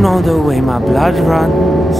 know the way my blood runs.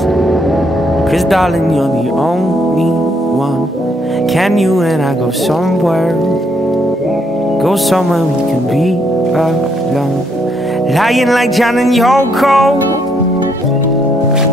Cause darling, you're the only one. Can you and I go somewhere? Go somewhere we can be alone. Lying like John and Yoko.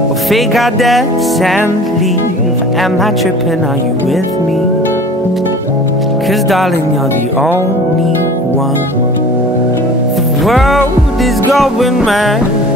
Or fake our deaths and leave. Am I tripping? Are you with me? Cause darling, you're the only one. The world is going mad.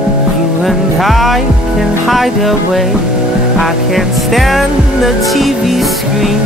And I can hide away. I can't stand the TV screen.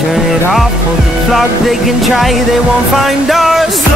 Turn it off, pull the plug. They can try, they won't find us.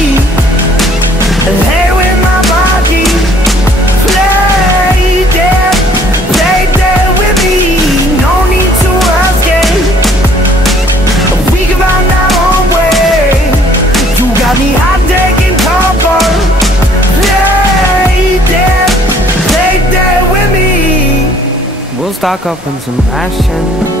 We'll stock up on some rations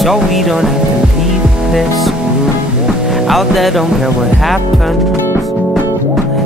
so we don't have to leave this room. Out there, don't care what happens.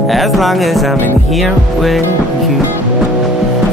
As long as I'm in here with you.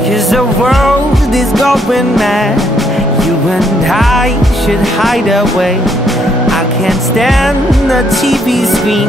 Cause the world is going mad. You and I should hide away. Can't stand the TV screen.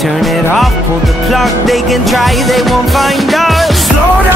Turn it off, pull the plug. They can try, they won't find us. Slow down